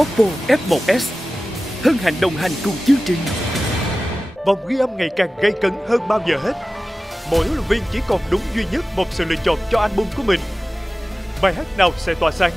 Oppo F1s hân hạnh đồng hành cùng chương trình. Vòng ghi âm ngày càng gây cấn hơn bao giờ hết. Mỗi huấn luyện viên chỉ còn đúng duy nhất một sự lựa chọn cho album của mình. Bài hát nào sẽ tỏa sáng?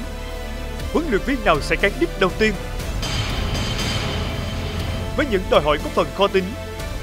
Huấn luyện viên nào sẽ cán đích đầu tiên? Với những đòi hỏi có phần khó tính,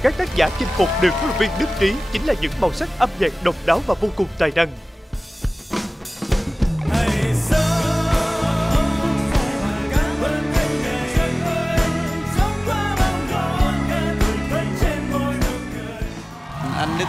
các tác giả chinh phục được huấn luyện viên Đức Trí chính là những màu sắc âm nhạc độc đáo và vô cùng tài năng.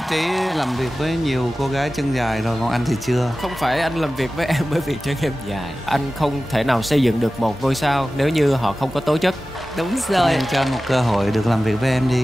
Trí. Làm việc với nhiều cô gái chân dài rồi còn anh thì chưa. Không phải anh làm việc với em bởi vì chân em dài. Anh không thể nào xây dựng được một ngôi sao nếu như họ không có tố chất. Đúng rồi. em cho anh một cơ hội được làm việc với em đi.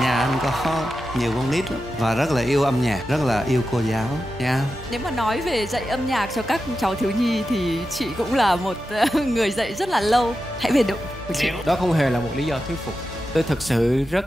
Nhà anh có nhiều con nít lắm và rất là yêu âm nhạc rất là yêu cô giáo. Nha. Nếu mà nói về dạy âm nhạc cho các cháu thiếu nhi thì chị cũng là một người dạy rất là lâu. Hãy về độ của chị Đó không hề là một lý do thuyết phục. Tôi thực sự rất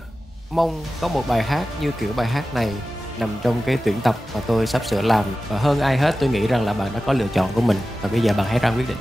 mong có một bài hát như kiểu bài hát này nằm trong cái tuyển tập mà tôi sắp sửa làm. Và hơn ai hết tôi nghĩ rằng là bạn đã có lựa chọn của mình. Và bây giờ bạn hãy ra quyết định.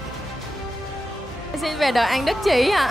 Xin về đội anh Đức Chí ạ.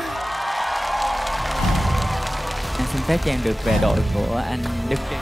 Em xin phép cho em được về đội của anh Đức Trí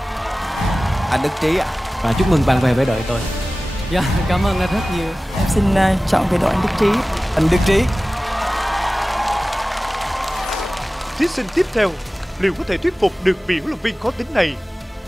Anh Đức Trí ạ. Và chúc mừng bạn về với đội tôi. Dạ, cảm ơn anh rất nhiều. Em xin uh, chọn về đội anh Đức Trí. Anh Đức Trí. Thí sinh tiếp theo liệu có thể thuyết phục được vị huấn luyện viên khó tính này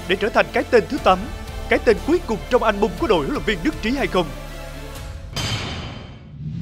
để trở thành cái tên thứ 8, cái tên cuối cùng trong album của đội huấn luyện viên Đức Trí hay không?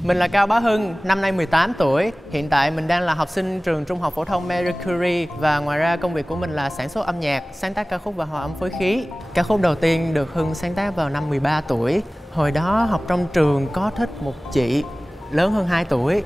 Mình là Cao Bá Hưng, năm nay 18 tuổi. Hiện tại mình đang là học sinh trường Trung học phổ thông Mercury Curie và ngoài ra công việc của mình là sản xuất âm nhạc, sáng tác ca khúc và hòa âm phối khí. Ca khúc đầu tiên được Hưng sáng tác vào năm 13 tuổi. Hồi đó học trong trường có thích một chị lớn hơn 2 tuổi.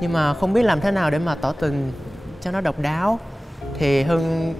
Nhưng mà không biết làm thế nào để mà tỏ tình cho nó độc đáo thì Hưng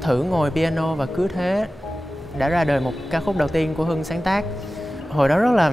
thử ngồi piano và cứ thế đã ra đời một ca khúc đầu tiên của Hưng sáng tác. Hồi đó rất là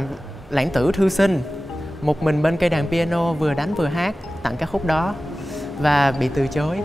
lãng tử thư sinh, một mình bên cây đàn piano vừa đánh vừa hát tặng ca khúc đó và bị từ chối.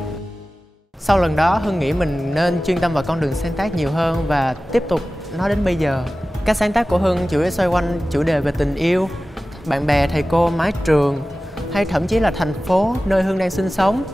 Sau lần đó Hưng nghĩ mình nên chuyên tâm vào con đường sáng tác nhiều hơn và tiếp tục nó đến bây giờ. Các sáng tác của Hưng chủ yếu xoay quanh chủ đề về tình yêu, bạn bè, thầy cô, mái trường hay thậm chí là thành phố nơi Hưng đang sinh sống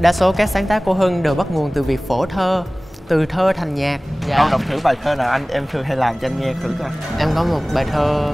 Đa số các sáng tác của Hưng đều bắt nguồn từ việc phổ thơ, từ thơ thành nhạc. Dạ. Con đọc thử bài thơ nào anh em thường hay làm cho anh nghe thử coi. Em có một bài thơ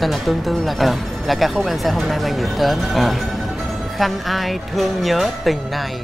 tên là Tương Tư là ca, à. là ca khúc em sẽ hôm nay mang gửi đến. À. Khăn ai thương nhớ tình này,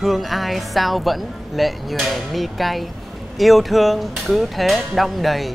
thương ai sao vẫn lệ nhuệ mi cay. Yêu thương cứ thế đong đầy,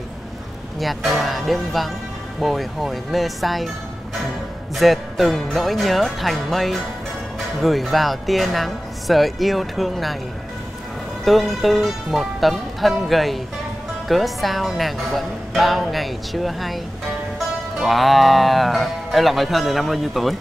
nhạt nhòa đêm vắng, bồi hồi mê say. Dệt từng nỗi nhớ thành mây, gửi vào tia nắng sợi yêu thương này. Tương tư một tấm thân gầy cớ sao nàng vẫn bao ngày chưa hay? Wow em làm bài thơ này năm bao nhiêu tuổi?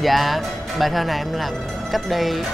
Dạ bài thơ này em làm cách đây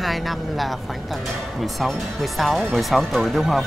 2 năm là khoảng tầm 16 16 16 tuổi đúng không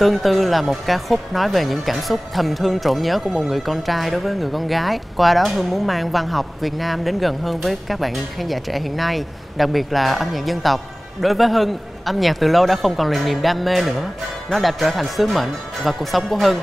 Tương Tư là một ca khúc nói về những cảm xúc thầm thương trộm nhớ của một người con trai đối với người con gái. Qua đó Hương muốn mang văn học Việt Nam đến gần hơn với các bạn khán giả trẻ hiện nay, đặc biệt là âm nhạc dân tộc. Đối với Hưng, âm nhạc từ lâu đã không còn là niềm đam mê nữa, nó đã trở thành sứ mệnh và cuộc sống của Hưng.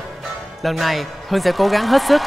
Lần này, Hưng sẽ cố gắng hết sức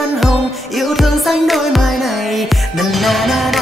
khăn hồng Yêu thương xanh đôi mai này. Na na na na na na.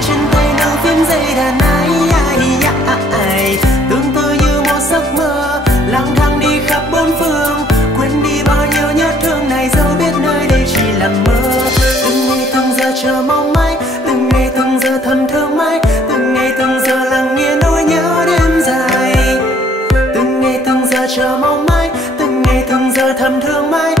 ธอทำเธอไหม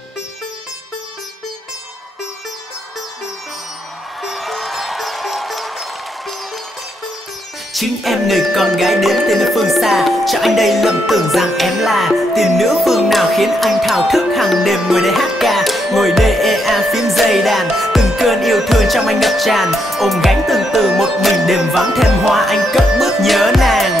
tràn. Ôm gánh từng từ một mình đêm vắng thêm hoa anh cất bước nhớ nàng.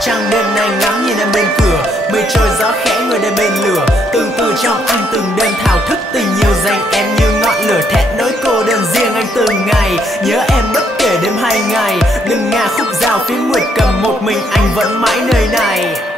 Trăng đêm nay ngắm nhìn em bên cửa mây trôi gió khẽ người đây bên lửa. Từng từ trong anh từng đêm thao thức tình yêu dành em như ngọn lửa thẹn nỗi cô đơn riêng anh từng ngày. Nhớ em bất kể đêm hay ngày, đừng nga khúc dao phía nguyệt cầm một mình anh vẫn mãi nơi này.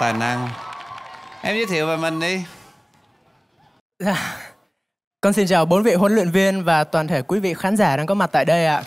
Tài năng em giới thiệu về mình đi Dạ. Con xin chào bốn vị huấn luyện viên và toàn thể quý vị khán giả đang có mặt tại đây ạ.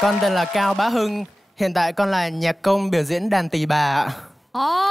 Con tên là Cao Bá Hưng, hiện tại con là nhạc công biểu diễn đàn tỳ bà ạ. Ồ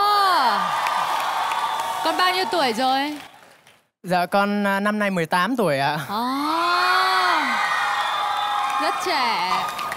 Con bao nhiêu tuổi rồi? Dạ con à, năm nay 18 tuổi ạ. Ồ Rất trẻ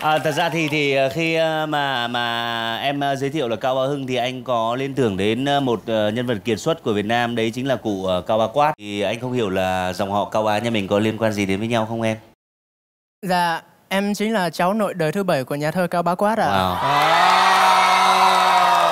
À, thật ra thì thì ờ, khi ờ, mà mà em ờ, giới thiệu là Cao Bá Hưng thì anh có liên tưởng đến một nhân vật kiệt xuất của Việt Nam đấy chính là cụ Cao Bá Quát. Thì anh không hiểu là dòng họ Cao Bá nhà mình có liên quan gì đến với nhau không em? Dạ em chính là cháu nội đời thứ bảy của nhà thơ Cao Bá Quát ạ. Wow.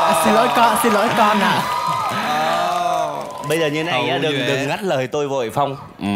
À, xin lỗi con, xin lỗi con ạ. Bây giờ như này nhá, đừng đừng ngắt lời tôi vội Phong. Ừ.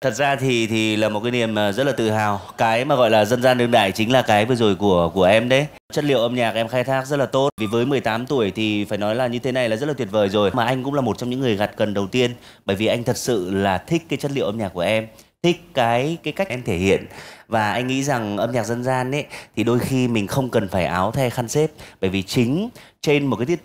Thật ra thì thì là một cái niềm ờ, rất là tự hào. Cái mà, gọi là, dân gian đương đại chính là cái vừa rồi của của em đấy. Chất liệu âm nhạc em khai thác rất là tốt. Vì với 18 tuổi thì phải nói là như thế này là rất là tuyệt vời rồi. Mà anh cũng là một trong những người gặt cần đầu tiên bởi vì anh thật sự là thích cái chất liệu âm nhạc của em thích cái cái cách em thể hiện. Và anh nghĩ rằng âm nhạc dân gian ấy thì đôi khi mình không cần phải áo thay khăn xếp. Bởi vì chính trên một cái tiết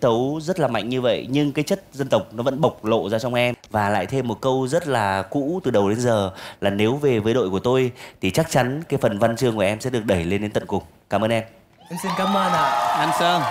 tấu rất là mạnh như vậy nhưng cái chất dân tộc nó vẫn bộc lộ ra trong em. Và lại thêm một câu rất là cũ từ đầu đến giờ là nếu về với đội của tôi thì chắc chắn cái phần văn chương của em sẽ được đẩy lên đến tận cùng. Cảm ơn em. Em xin cảm ơn ạ. anh sơn.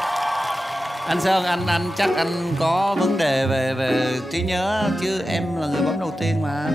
Anh sơn anh anh chắc anh có vấn đề về về trí nhớ chứ em là người bấm đầu tiên mà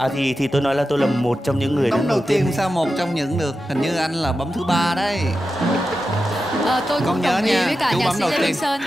à thì thì tôi nói là tôi là một trong những người bấm đứng đầu đầu tiên tiên sao một trong những được hình như anh là bấm thứ ba đấy. Ờ, Tôi cũng Con đồng ý nha, với cả chú nhạc bấm sĩ đầu Lê tiên. Minh Sơn.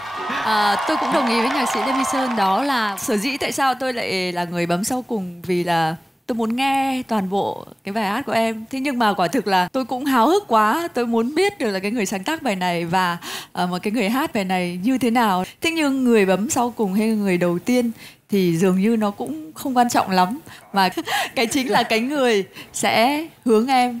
À, tôi cũng đồng ý với nhạc sĩ Lê Minh Sơn đó là sở dĩ tại sao tôi lại là người bấm sau cùng vì là tôi muốn nghe toàn bộ cái bài hát của em. Thế nhưng mà quả thực là tôi cũng háo hức quá tôi muốn biết được là cái người sáng tác bài này và uh, một cái người hát bài này như thế nào. Thế nhưng người bấm sau cùng hay người đầu tiên thì dường như nó cũng không quan trọng lắm. Mà cái chính là cái người sẽ hướng em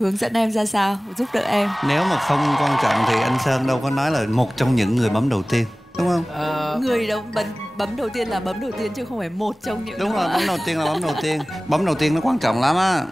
hướng dẫn em ra sao giúp đỡ em. Nếu mà không quan trọng thì anh sơn đâu có nói là một trong những người bấm đầu tiên đúng không? Ờ, người đâu bấm, bấm đầu tiên là bấm đầu tiên chứ không phải một trong những đúng rồi bấm đầu tiên là bấm đầu tiên. Bấm đầu tiên nó quan trọng lắm á.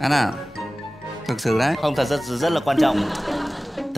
Anh à thực sự đấy. Không thật rất rất là quan trọng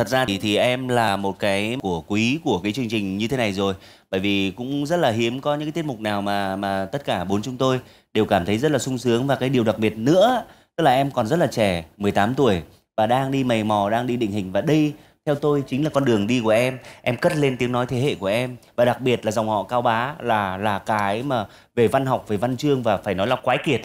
thật ra thì thì em là một cái của quý của cái chương trình như thế này rồi. Bởi vì cũng rất là hiếm có những cái tiết mục nào mà mà tất cả bốn chúng tôi đều cảm thấy rất là sung sướng. Và cái điều đặc biệt nữa, tức là em còn rất là trẻ 18 tuổi, và đang đi mày mò, đang đi định hình. Và đây, theo tôi, chính là con đường đi của em. Em cất lên tiếng nói thế hệ của em. Và đặc biệt là dòng họ cao bá là là cái mà về văn học, về văn chương và phải nói là quái kiệt.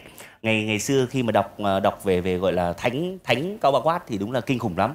Ngày ngày xưa khi mà đọc ờ, đọc về về gọi là thánh thánh cao bá quát thì đúng là kinh khủng lắm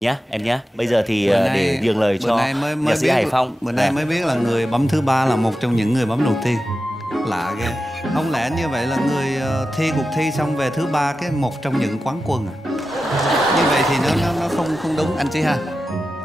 nhá em nhá bây giờ thì Bữa ờ, nay- để nhường lời cho nay mới mới nhạc sĩ biết hải phong bữa nay Dạ. mới biết là người bấm thứ ba là một trong những người bấm đầu tiên lạ ghê không lẽ như vậy là người ờ, thi cuộc thi xong về thứ ba cái một trong những quán quân à như vậy thì nó nó nó không không đúng anh chị ha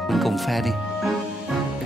mình cùng phe đi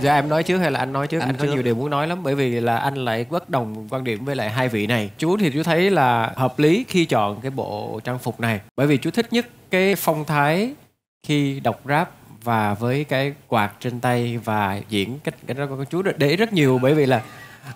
Dạ em nói trước hay là anh nói trước? Anh Anh, có trước. nhiều điều muốn nói lắm bởi vì là anh lại bất đồng quan điểm với lại hai vị này. Chú thì chú thấy là hợp lý khi chọn cái bộ trang phục này bởi vì chú thích nhất cái phong thái khi đọc rap và với cái quạt trên tay và diễn cách cái đó chú để ý rất nhiều bởi vì là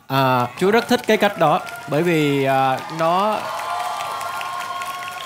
à, chú rất thích cái cách đó. Bởi vì à, nó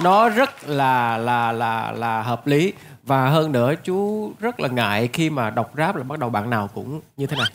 nó rất là là là là hợp lý. Và hơn nữa chú rất là ngại khi mà đọc rap là bắt đầu bạn nào cũng như thế này.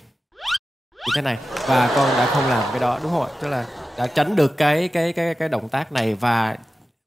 Như thế này. Và con đã không làm cái đó đúng không ạ? Tức là đã tránh được cái cái cái cái động tác này và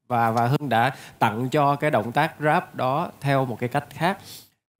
và và hưng đã tặng cho cái động tác rap đó theo một cái cách khác.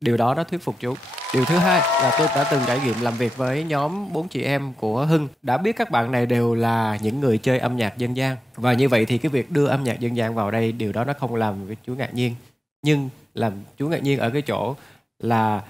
Điều đó nó thuyết phục chú. Điều thứ hai là tôi đã từng trải nghiệm làm việc với nhóm bốn chị em của hưng. Đã biết các bạn này đều là những người chơi âm nhạc dân gian. Và như vậy thì cái việc đưa âm nhạc dân gian vào đây, điều đó nó không làm với chú ngạc nhiên. Nhưng làm chú ngạc nhiên ở cái chỗ là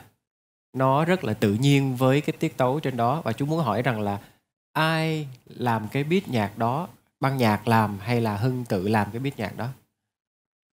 nó rất là tự nhiên với cái tiết tấu trên đó. Và chú muốn hỏi rằng là ai làm cái beat nhạc đó ban nhạc làm hay là hưng tự làm cái beat nhạc đó?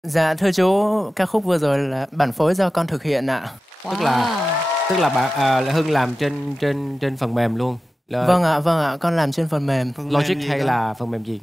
Dạ thưa chú, ca khúc vừa rồi là bản phối do con thực hiện ạ. tức là tức là bạn à, là hưng làm trên trên trên phần mềm luôn. Là Vâng ạ, vâng ạ, con làm trên phần mềm. logic hay là phần mềm gì?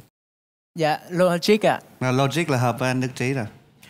Dạ, Logic ạ. là logic là hợp với anh Đức Trí rồi.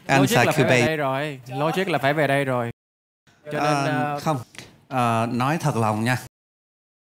Anh logic là phải về đây rồi. Logic là phải về đây rồi. Cho nên Ờ, à, không. Ờ, nói thật lòng nha.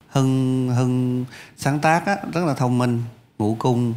Hưng hưng sáng tác á, rất là thông minh ngũ cung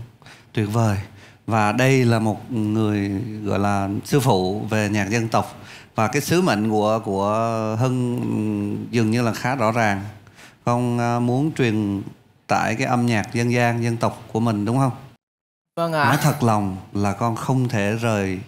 tuyệt vời và đây là một người gọi là sư phụ về nhạc dân tộc và cái sứ mệnh của của hưng dường như là khá rõ ràng con à, muốn truyền tải cái âm nhạc dân gian dân tộc của mình đúng không Vâng nói ạ. thật lòng là con không thể rời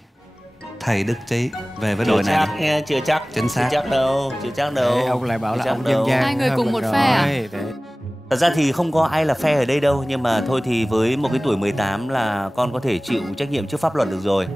thầy đức trí về với đội chưa này chắc đâu. nha chưa chắc Chính xác. chưa chắc đâu chưa chắc đâu Đấy, ông lại bảo Chưa là chắc ông đâu. dân gian Hai người cùng một phe à? Đấy. Thật ra thì không có ai là phe ở đây đâu Nhưng mà thôi thì với một cái tuổi 18 là con có thể chịu trách nhiệm trước pháp luật được rồi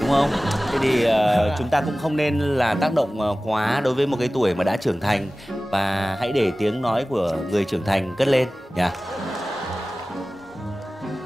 Đúng không? Thế thì ờ, chúng ta cũng không nên là tác động ờ, quá đối với một cái tuổi mà đã trưởng thành. Và hãy để tiếng nói của người trưởng thành cất lên nhỉ?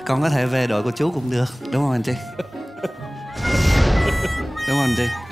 Con có thể về đội của chú cũng được đúng không anh chị đúng không anh chị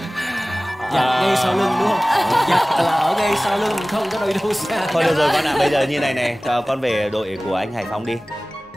giặt ngay sau lưng đúng không? Giặt là ở ngay sau lưng không có đôi đâu xa. Thôi được rồi con ạ, bây giờ như này này cho Con về đội của anh Hải Phong đi.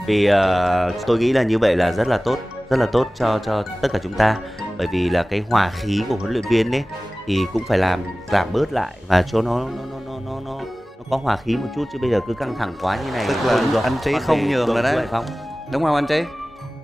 Vì ờ, tôi nghĩ là như vậy là rất là tốt Rất là tốt cho cho tất cả chúng ta. Bởi vì là cái hòa khí của huấn luyện viên ấy Thì cũng phải làm giảm bớt lại Và cho nó nó nó nó nó, nó, nó có hòa khí một chút Chứ bây giờ cứ căng thẳng quá như này Tức là được rồi. anh Trí không nhường rồi đấy. Phong đúng không anh chị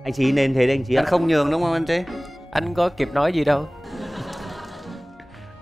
Anh Trí nên thế đấy anh Trí ạ. Anh không nhường đúng không anh chị anh có kịp nói gì đâu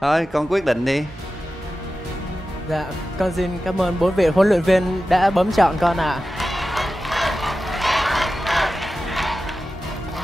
thôi con quyết định đi Dạ, con xin cảm ơn bốn vị huấn luyện viên đã bấm chọn con ạ.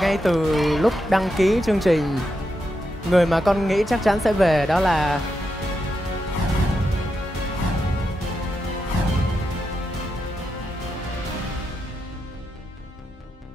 Ngay từ lúc đăng ký chương trình, người mà con nghĩ chắc chắn sẽ về đó là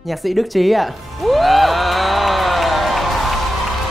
nhạc sĩ Đức Trí ạ.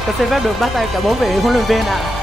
Con xin phép được bắt tay cả bốn vị huấn luyện viên ạ. Phong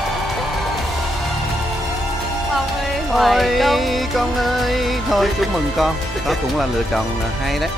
hoài công. con ơi thôi chúc mừng con đó cũng là lựa chọn hay đấy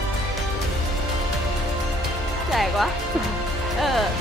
Trẻ quá. Ờ,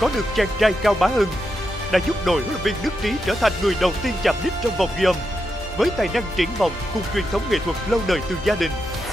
Có được chàng trai Cao Bá Hưng đã giúp đội huấn luyện viên Đức Trí trở thành người đầu tiên chạm đích trong vòng ghi âm. Với tài năng triển vọng cùng truyền thống nghệ thuật lâu đời từ gia đình,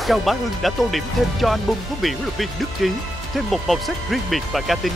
Cao Bá Hưng đã tô điểm thêm cho album của vị huấn luyện viên Đức Trí thêm một màu sắc riêng biệt và cá tính.